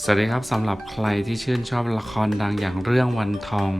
สวัสดีครับสำหรับใครที่ชื่นชอบละครดังอย่างเรื่องวันทอง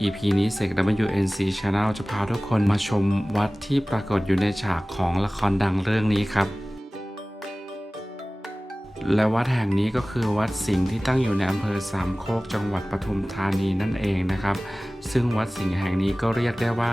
EP นี้เสก WNC Channel จะพาทุกคนมาชมวัดที่ปรากฏอยู่ในฉากของละครดังเรื่องนี้ครับ และวัดแห่งนี้ก็คือวัดสิงห์ที่ตั้งอยู่ในอำเภอสามโคกจังหวัดปทุมธานีนั่นเองนะครับ ซึ่งวัดสิงห์แห่งนี้ก็เรียกได้ว่า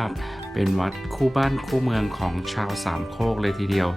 เป็นวัดคู่บ้านคู่เมืองของชาวสามโคกเลยทีเดียว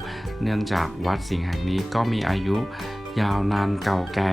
เนื่องจากวัดสิงห์แห่งนี้ก็มีอายุ ยาวนานเก่าแก่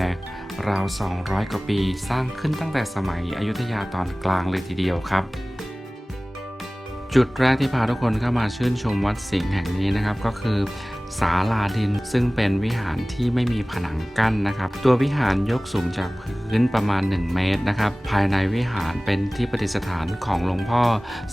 ราว 200 กว่าปี สร้างขึ้นตั้งแต่สมัยอยุธยาตอนกลางเลยทีเดียวครับ จุดแรกที่พาทุกคนเข้ามาชื่นชมวัดสิงห์แห่งนี้นะครับ ก็คือ ศาลาดิน ซึ่งเป็นวิหารที่ไม่มีผนังกั้นนะครับ ตัววิหารยกสูงจากพื้นประมาณ 1 เมตรนะครับ ภายในวิหารเป็นที่ประดิษฐานของหลวงพ่อ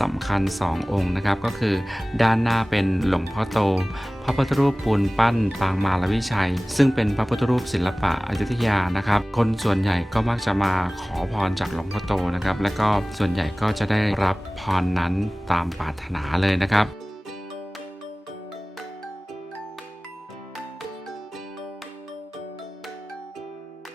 สำคัญ 2 องค์นะครับ ก็คือด้านหน้าเป็นหลวงพ่อโต พระพุทธรูปปูนปั้นปางมาลวิชัย ซึ่งเป็นพระพุทธรูปศิลปะอยุธยานะครับ คนส่วนใหญ่ก็มักจะมาขอพรจากหลวงพ่อโตนะครับ และก็ส่วนใหญ่ก็จะได้รับพรนั้นตามปรารถนาเลยนะครับ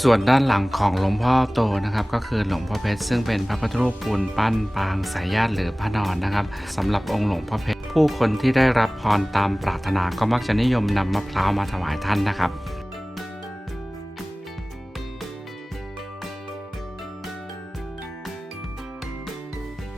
ส่วนด้านหลังของหลวงพ่อโตนะครับ ก็คือหลวงพ่อเพชรซึ่งเป็นพระพุทธรูปปูนปั้นปางสายญาติหรือพระนอนนะครับสำหรับองค์หลวงพ่อเพชรผู้คนที่ได้รับพรตามปรารถนาก็มักจะนิยมนำมะพร้าวมาถวายท่านนะครับ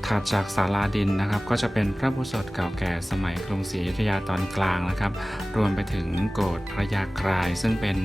ถัดจากศาลาดินนะครับ ก็จะเป็นพระโบสถเก่าแก่สมัยกรุงศรีอยุธยาตอนกลางนะครับ รวมไปถึงโกรธพระยากราย ซึ่งเป็น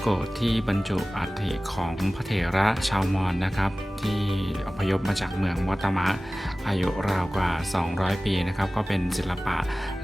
โกรธที่บรรจุอัฐิของพระเถระชาวมอญนะครับ ที่อพยพมาจากเมืองวัตมะอายุราวกว่า 200 ปีนะครับ ก็เป็นศิลปะ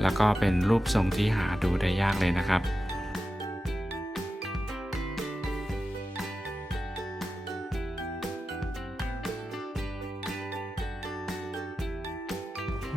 แล้วก็เป็นรูปทรงที่หาดูได้ยากเลยนะครับ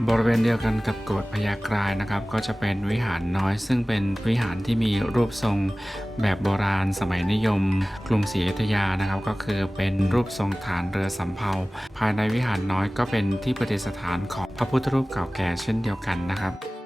บริเวณเดียวกันกับโกดพญากรายนะครับ ก็จะเป็นวิหารน้อย ซึ่งเป็นวิหารที่มีรูปทรงแบบโบราณสมัยนิยม กรุงศรีอยุธยานะครับ ก็คือเป็นรูปทรงฐานเรือสำเภา ภายในวิหารน้อยก็เป็นที่ประดิษฐานของพระพุทธรูปเก่าแก่เช่นเดียวกันนะครับ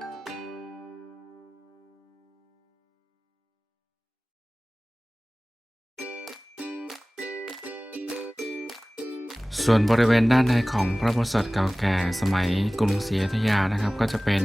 ส่วนบริเวณด้านในของพระโบสถเก่าแก่สมัยกรุงศรีอยุธยานะครับ ก็จะเป็น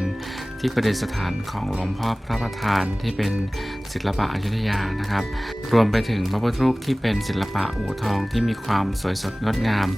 ที่ประดิษฐานของหลวงพ่อพระประธานที่เป็นศิลปะอยุธยานะครับ รวมไปถึงพระพุทธรูปที่เป็นศิลปะอู่ทองที่มีความสวยสดงดงาม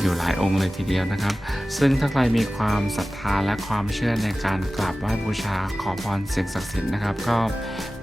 อยู่หลายองค์เลยทีเดียวนะครับ ซึ่งถ้าใครมีความศรัทธาและความเชื่อในการกราบไหว้บูชาขอพรสิ่งศักดิ์สิทธิ์นะครับ ก็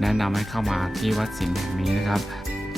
แนะนำให้เข้ามาที่วัดสิงห์แห่งนี้นะครับ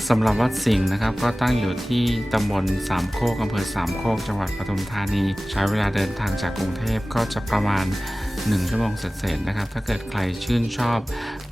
สำหรับวัดสิงห์นะครับก็ตั้งอยู่ที่ตำบลสามโคกอำเภอสามโคกจังหวัดปทุมธานี ใช้เวลาเดินทางจากกรุงเทพก็จะประมาณ 1 ชั่วโมงเศษๆนะครับ ถ้าเกิดใครชื่นชอบ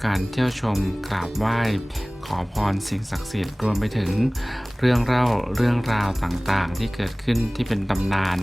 การเที่ยวชมกราบไหว้ขอพรสิ่งศักดิ์สิทธิ์รวมไปถึง เรื่องเล่าเรื่องราวต่างๆ ที่เกิดขึ้นที่เป็นตำนาน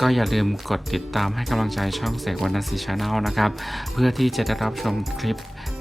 ก็อย่าลืมกดติดตามให้กำลังใจช่องเสกวรรณศิชาแนลนะครับ เพื่อที่จะได้รับชมคลิป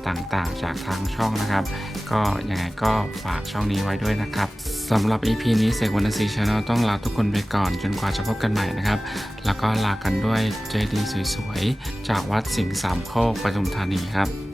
ต่างๆ จากทางช่องนะครับ ก็ยังไงก็ฝากช่องนี้ไว้ด้วยนะครับสำหรับ EP นี้เสกวรรณศิชาแนลต้องลาทุกคนไปก่อน จนกว่าจะพบกันใหม่นะครับ แล้วก็ลากันด้วยเจดีย์สวยๆ จากวัดสิงห์สามโคกปทุมธานีครับ